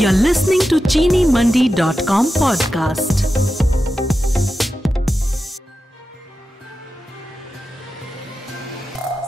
You're listening to ChiniMandi.com podcast.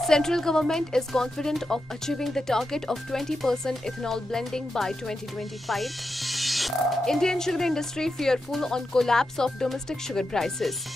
Central government is confident of achieving the target of 20% ethanol blending by 2025. Indian sugar industry fearful on collapse of domestic sugar prices.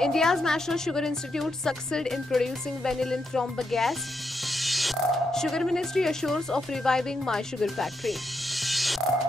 India's National Sugar Institute succeed in producing vanillin from bagasse. Sugar Ministry assures of reviving Mysugar Factory.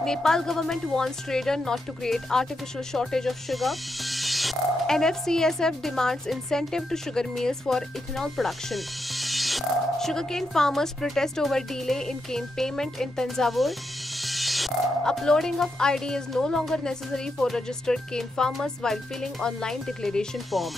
Nepal government warns trader not to create artificial shortage of sugar. NFCSF demands incentive to sugar mills for ethanol production. Sugarcane farmers protest over delay in cane payment in Thanjavur. Uploading of ID is no longer necessary for registered cane farmers while filling online declaration form.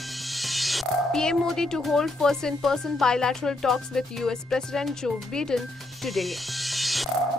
PM Modi to hold first in-person bilateral talks with US President Joe Biden today.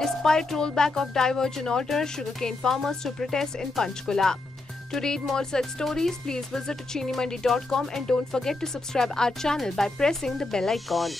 Despite rollback of diversion order, sugarcane farmers to protest in Panchkula. To read more such stories, please visit chinimandi.com and don't forget to subscribe our channel by pressing the bell icon.